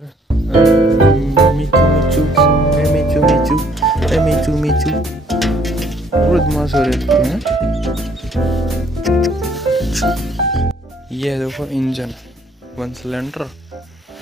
हैं ये देखो इंजन, वन सिलेंडर।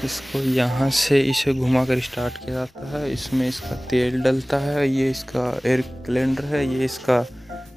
इसको यहाँ से इसे घुमा कर स्टार्ट किया जाता है। इसमें इसका तेल डलता है, ये इसका एयर कैलेंडर है, ये इसका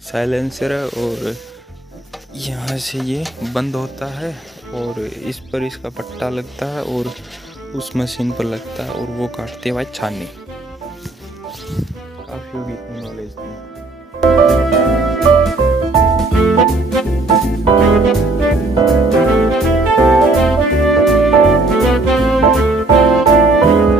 साइलेंसर है और यहाँ से ये बंद होता है और इस पर इसका पट्टा लगता है और उस मशीन पर लगता है और वो काटते हैं भाई छानी काफ़ी होगी इतनी नॉलेज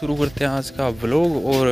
शुरू करते हैं आज का व्लॉग और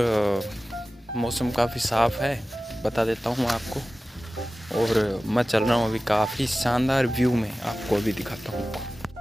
मौसम काफ़ी साफ़ है। बता देता हूँ आपको। और मैं चल रहा हूँ अभी काफ़ी शानदार व्यू में आपको अभी दिखाता हूँ।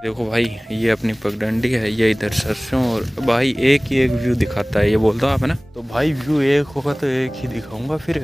देखो भाई ये अपनी पगडंडी है ये इधर सरसों और भाई एक ही एक व्यू दिखाता है ये बोल दो आप ना? तो भाई व्यू एक होगा तो एक ही दिखाऊँगा फिर।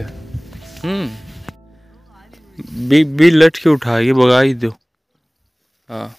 हम्म। बी बी लट के उठा के भगा ही दो। हाँ।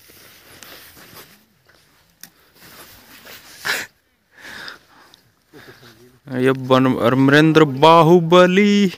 ये बन अमरेंद्र बाहुबली।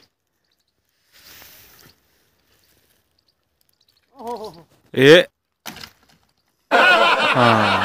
ए। हाँ।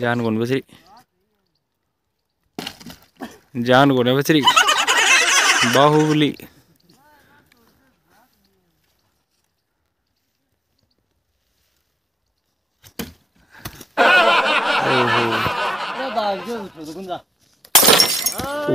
जान कौन बचरी जान कौन है बचरी बाहुबली।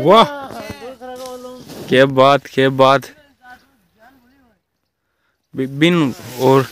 वाह। क्या बात क्या बात। बिन और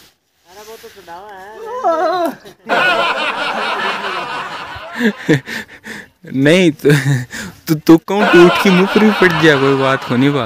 नहीं तो तू तू कहूँ टूट की मुफरी पड़ गया, कोई बात होनी बा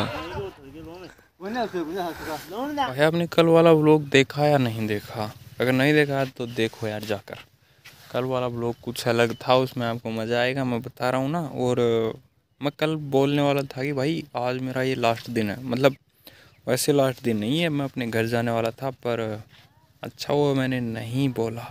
भाई, आपने कल वाला व्लॉग देखा या नहीं देखा? अगर नहीं देखा तो देखो यार जाकर। कल वाला व्लॉग कुछ अलग था, उसमें आपको मज़ा आएगा, मैं बता रहा हूँ ना। और मैं कल बोलने वाला था कि भाई, आज मेरा ये लास्ट दिन है। मतलब वैसे लास्ट दिन नहीं है, मैं अपने घर जाने वाला था, पर अच्छा हुआ मैंने नहीं बोला,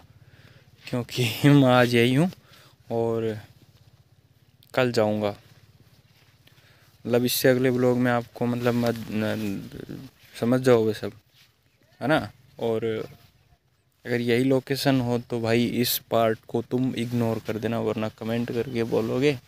क्योंकि मैं आज यही हूँ और कल जाऊँगा। मतलब इससे अगले ब्लॉग में आपको मतलब मत समझ जाओगे सब, है ना? और अगर यही लोकेशन हो तो भाई इस पार्ट को तुम इग्नोर कर देना, वरना कमेंट करके बोलोगे।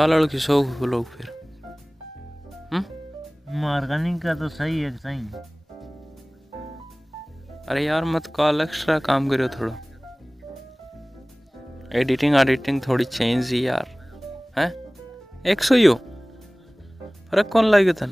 का लड़की शौक लोग फिर। मार्गनिंग का तो सही है सही। अरे यार मत कॉल एक्स्ट्रा काम करो थोड़ा। एडिटिंग एडिटिंग थोड़ी चेंज ही यार। हैं? एक सौ ही हो। फ़र्क कौन लागे तन?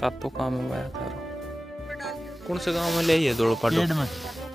तात तो काम है भाई थारो। कौन से गाँव में ले ये दौड़ो पाटो? पेड़ में।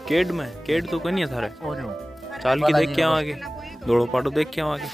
केड में? केड तो कोई नहीं है थारे। चाल की देख के आगे। दौड़ो पाटो देख के आओ आगे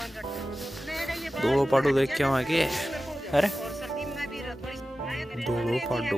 दौड़ो पाटो देख के आओ आगे अरे। दौड़ो पाटो